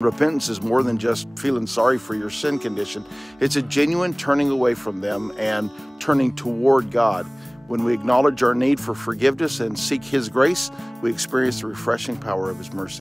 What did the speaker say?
Repentance is more than just feeling sorry for your sin condition. It's a genuine turning away from them and turning toward God. When we acknowledge our need for forgiveness and seek His grace, we experience the refreshing power of His mercy.